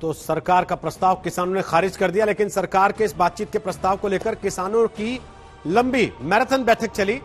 तो सरकार का प्रस्ताव किसानों ने खारिज कर दिया, लेकिन सरकार के इस बातचीत के प्रस्ताव को लेकर किसानों की लंबी मैराथन बैठक चली।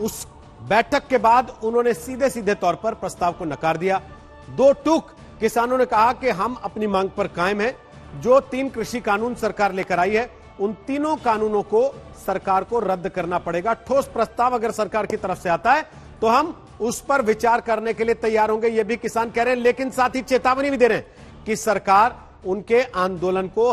उस बैठक के बाद उन्होंने सीधे सीधे तौर पर प्रस्ताव को नकार दिया। दो टूक किसानों ने कहा कि हम अपनी मांग पर कायम हैं। जो तीन कृषि कानून सरकार लेकर आई है, उन तीनों कानूनों को सरकार को रद्द करना पड़ेगा। ठोस प्रस्ताव अगर सरकार की तरफ़ से आता है तो हम उस पर विचार करने के लिए तैयार होंगे, ये भी किसान कह रहे हैं, लेकिन साथ ही चेतावनी भी दे रहे हैं। कि सरकार उनके आंदोलन को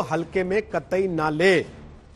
हल्के में कतई ना ले।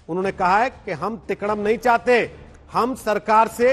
उन्होंने कहा है कि हम तिकड़म नहीं चाहते, हम सरकार से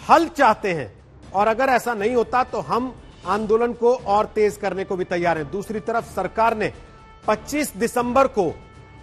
हल चाहते हैं। और अगर ऐसा नहीं होता तो हम आंदोलन को और तेज करने को भी तैयार हैं। दूसरी तरफ़ सरकार ने 25 दिसंबर को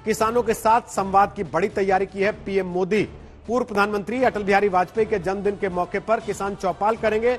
किसानों के साथ संवाद की बड़ी तैयारी की है पीएम मोदी। पूर्व प्रधानमंत्री अटल बिहारी वाजपेयी के जन्मदिन के मौके पर किसान चौपाल करेंगे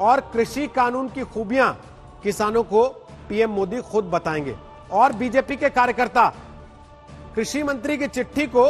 और कृषि कानून की खूबियाँ किसानों को पीएम मोदी खुद बताएँगे। और बीजेपी के कार्यकर्ता, कृषि मंत्री की चिट्ठी को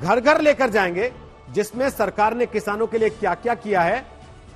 घर घर लेकर जाएँगे, जिसमें सरकार ने किसानों के लिए क्या क्या किया है,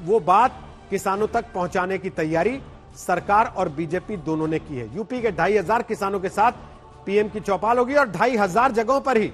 वो बात किसानों तक पहुँचाने की तैयारी सरकार और बीजेपी दोनों ने की है। यूपी के ढाई हज़ार किसानों के साथ पीएम की चौपाल होगी और ढाई हज़ार जगहों पर ही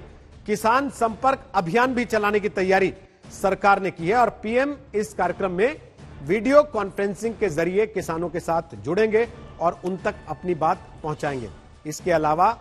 किसान संपर्क अभियान भी चलाने की तैयारी सरकार ने की है और पीएम इस कार्यक्रम में वीडियो कॉन्फ्रेंसिंग के ज़रिए किसानों के साथ जुड़ेंगे। और उन तक अपनी बात पहुंचाएँगे। इसके अलावा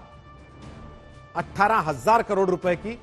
अट्ठारह हज़ार करोड़ रुपए की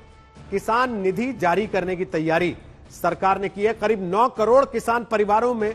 किसान निधि जारी करने की तैयारी सरकार ने की है। करीब 9 करोड़ किसान परिवारों में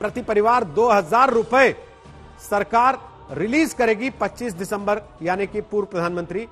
प्रति परिवार 2000 रुपए सरकार रिलीज़ करेगी 25 दिसंबर, यानी कि पूर्व प्रधानमंत्री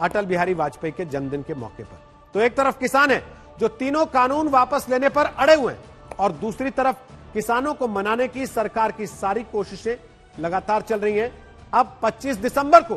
अटल बिहारी वाजपेयी के जन्मदिन के मौके पर। तो एक तरफ़ किसान है जो तीनों कानून वापस लेने पर अड़े हुए हैं और दूसरी तरफ़ किसानों को मनाने की सरकार की सारी कोशिशें लगातार चल रही है। अब 25 दिसंबर को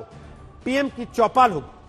पीएम की चौपाल होगी।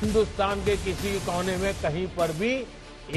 हिंदुस्तान के किसी कोने में कहीं पर भी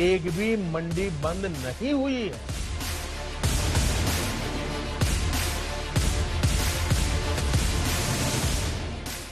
एक भी मंडी बंद नहीं हुई है।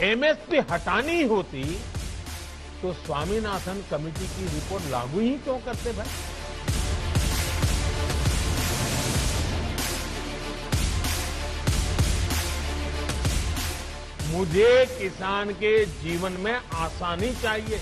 एमएसपी हटानी होती तो स्वामीनाथन कमेटी की रिपोर्ट लागू ही क्यों करते भाई? मुझे किसान के जीवन में आसानी चाहिए।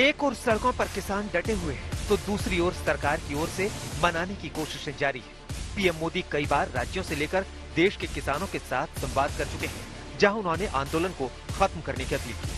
एक और सड़कों पर किसान डटे हुए हैं। तो दूसरी ओर सरकार की ओर से मनाने की कोशिशें जारी है। पीएम मोदी कई बार राज्यों से लेकर देश के किसानों के साथ संवाद कर चुके हैं, जहाँ उन्होंने आंदोलन को खत्म करने की अपील की।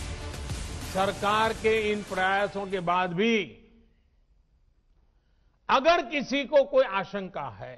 सरकार के इन प्रयासों के बाद भी अगर किसी को कोई आशंका है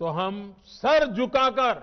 तो हम सर झुकाकर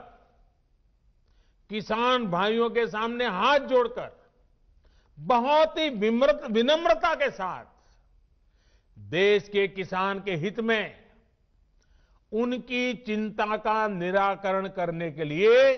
किसान भाइयों के सामने हाथ जोड़कर बहुत ही विनम्रता के साथ देश के किसान के हित में उनकी चिंता का निराकरण करने के लिए,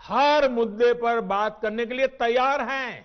हर मुद्दे पर बात करने के लिए तैयार हैं।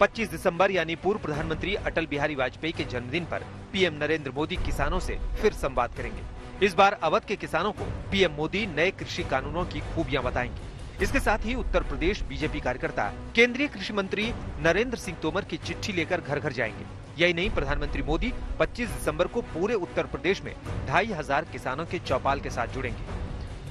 25 दिसंबर यानी पूर्व प्रधानमंत्री अटल बिहारी वाजपेयी के जन्मदिन पर पीएम नरेंद्र मोदी किसानों से फिर संवाद करेंगे। इस बार अवध के किसानों को पीएम मोदी नए कृषि कानूनों की खूबियाँ बताएँगे। इसके साथ ही उत्तर प्रदेश बीजेपी कार्यकर्ता, केंद्रीय कृषि मंत्री नरेंद्र सिंह तोमर की चिट्ठी लेकर घर घर जाएँगे। यही नहीं, प्रधानमंत्री मोदी 25 दिसंबर को पूरे उत्तर प्रदेश में ढाई हज़ार किसानों के चौपाल के साथ जुड़ेंगे।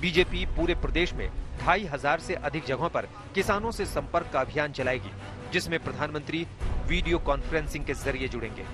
बीजेपी पूरे प्रदेश में ढाई हज़ार से अधिक जगहों पर किसानों से संपर्क का अभियान चलाएगी, जिसमें प्रधानमंत्री वीडियो कॉन्फ्रेंसिंग के ज़रिए जुड़ेंगे।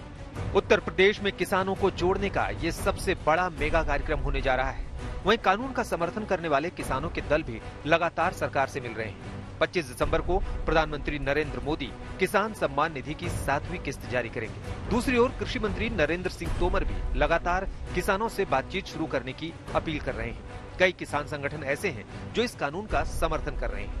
उत्तर प्रदेश में किसानों को जोड़ने का ये सबसे बड़ा मेगा कार्यक्रम होने जा रहा है। वहीं कानून का समर्थन करने वाले किसानों के दल भी लगातार सरकार से मिल रहे हैं। 25 दिसंबर को प्रधानमंत्री नरेंद्र मोदी किसान सम्मान निधि की सातवीं किस्त जारी करेंगे। दूसरी ओर कृषि मंत्री नरेंद्र सिंह तोमर भी लगातार किसानों से बातचीत शुरू करने की अपील कर रहे हैं। कई किसान संगठन ऐसे हैं जो इस कानून का समर्थन कर रहे हैं।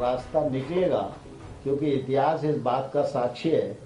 रास्ता निकलेगा, क्योंकि इतिहास इस बात का साक्षी है,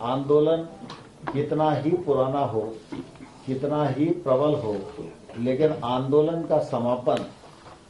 आंदोलन कितना ही पुराना हो, कितना ही प्रबल हो लेकिन आंदोलन का समापन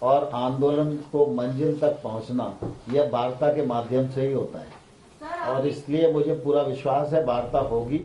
और आंदोलन को मंजिल तक पहुँचना यह वार्ता के माध्यम से ही होता है। और इसलिए मुझे पूरा विश्वास है वार्ता होगी।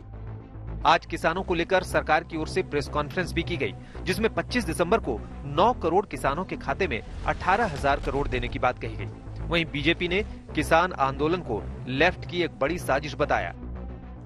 आज किसानों को लेकर सरकार की ओर से प्रेस कॉन्फ्रेंस भी की गई जिसमें 25 दिसंबर को 9 करोड़ किसानों के खाते में अठारह हज़ार करोड़ देने की बात कही गई। वहीं बीजेपी ने किसान आंदोलन को लेफ़्ट की एक बड़ी साजिश बताया।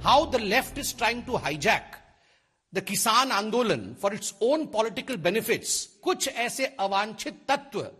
How the left is trying to hijack the kisan andolan for its own political benefits कुछ ऐसे अवांछित तत्व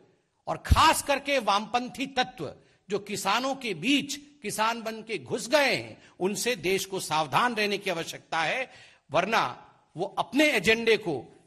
और खास करके वामपंथी तत्व जो किसानों के बीच किसान बन के घुस गए हैं, उनसे देश को सावधान रहने की आवश्यकता है, वरना वो अपने एजेंडे को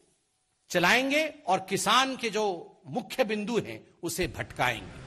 चलाएँगे और किसान के जो मुख्य बिंदु हैं, उसे भटकाएँगे।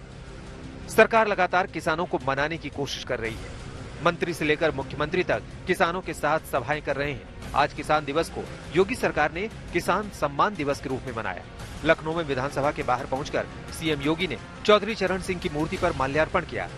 सरकार लगातार किसानों को मनाने की कोशिश कर रही है। मंत्री से लेकर मुख्यमंत्री तक किसानों के साथ सभाएँ कर रहे हैं। आज किसान दिवस को योगी सरकार ने किसान सम्मान दिवस के रूप में मनाया। लखनऊ में विधानसभा के बाहर पहुंचकर सीएम योगी ने चौधरी चरण सिंह की मूर्ति पर माल्यार्पण किया।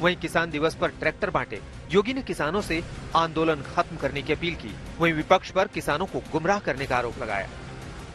वहीं किसान दिवस पर ट्रैक्टर बांटे। योगी ने किसानों से आंदोलन खत्म करने की अपील की। वहीं विपक्ष पर किसानों को गुमराह करने का आरोप लगाया।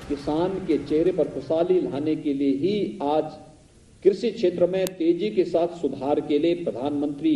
किसान के चेहरे पर खुशहाली लाने के लिए ही आज कृषि क्षेत्र में तेज़ी के साथ सुधार के लिए प्रधानमंत्री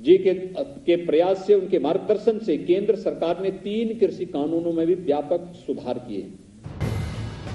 जी के, के प्रयास से उनके मार्गदर्शन से केंद्र सरकार ने तीन कृषि कानूनों में भी व्यापक सुधार किए।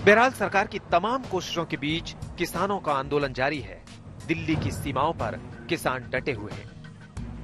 बहरहाल सरकार की तमाम कोशिशों के बीच किसानों का आंदोलन जारी है। दिल्ली की सीमाओं पर किसान डटे हुए हैं।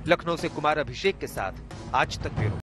लखनऊ से कुमार अभिषेक के साथ आज तक ब्यूरो।